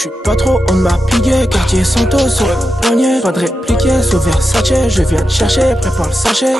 Je suis pas trop, on m'a pillé, quartier Santos poignet. Pas de répliquer, sauf Versace, je viens te chercher, prépare le sachet.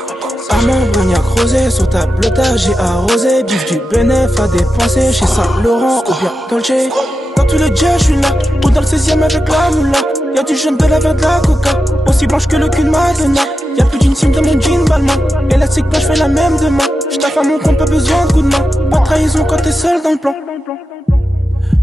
Armand, Brognac rosé, sur ta blotage, j'ai arrosé. Bif du bénéf à dépenser chez Saint-Laurent ou bien Dolce. Dans tous les jets, je suis là, ou dans le 16 e avec la moula. Y'a du jeune bel avec de la coca, aussi blanche que le cul de Madonna. Y'a plus d'une team de mon jean balmain. Élastique, pas, je fais la même demain. J'taffe à mon compte, pas besoin de coup de main. Pas de trahison quand t'es seul dans le plan.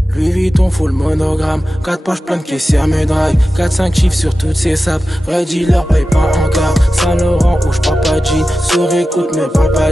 Louis Vuitton full monogramme. 4 poches pleines caissières me drive 4-5 chiffres sur toutes ces sapes. Vrai dealer paye pas en carte. Saint Laurent ou j'parle pas de jean. Sur écoute mais parle pas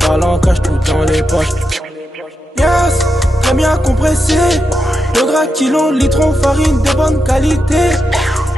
Parle en cache tout dans les poches. Yes, très bien compressé. Le gras kilo, litron, farine de bonne qualité.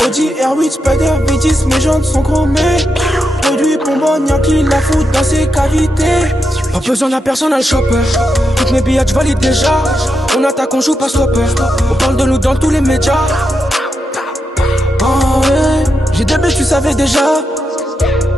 Audi R8, Spider V10, mes jantes sont chromées. Produit bonbon, Yankee, la fout dans ses cavités. Pas besoin d'un personne, un shopper. Toutes mes billets, valide déjà On attaque, on joue pas stopper On parle de nous dans tous les médias. Oh ouais, j'ai des bêtes, tu savais déjà.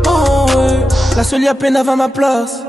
Oh ouais, la seule à peine avant ma place.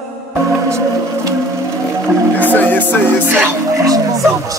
Essaye, essaye, essaye.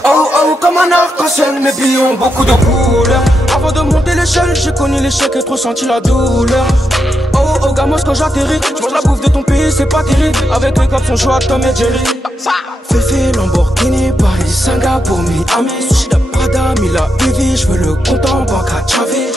Oh oh comme un arc-en-ciel Mes billets ont beaucoup de couleurs. Avant de monter l'échelle J'ai connu l'échec et trop senti la douleur. Oh oh gamos quand j'atterris J'mange la bouffe de ton pays c'est pas terrible. Avec les cops on joue à Tom et Jerry Féfé, Lamborghini, Paris, Singapour, Miami Sushi de Prada, Mila, Vivi J'veux le compte en banque à Chavi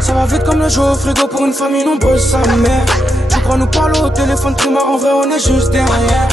Ça va vite comme le jeu au frigo pour une famille nombreuse sa mère. Tu crois nous parler au téléphone primaire En vrai on est juste derrière.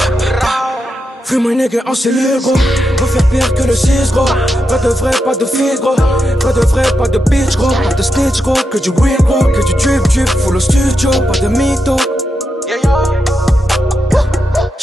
Fume un nègre en cellule gros. Faut faire pire que le 6 gros. Pas de vrai, pas de fils gros. Pas de vrai, pas de bitch gros. Pas de snitch gros. Que du weed gros. Que du tube tube Full au studio. Pas de mytho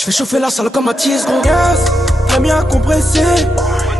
Je fais chauffer la salle comme Matisse gros Yes, très bien compressé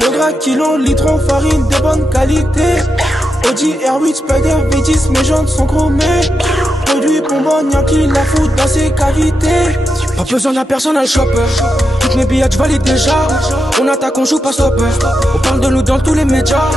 Le gras kilo, litron, farine de bonne qualité. Audi R8, Spider V10 Mes jantes sont chromées. Produit bonbon, Yankee, la fout dans ses cavités. Pas besoin d'un personne, un shopper. Toutes mes billets, valide déjà. On attaque, on joue pas stopper. On parle de nous dans tous les médias.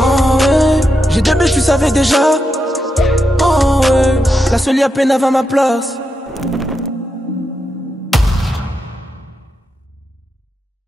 Oh ouais, j'ai des tu savais déjà. Oh ouais, la seule à peine avant ma place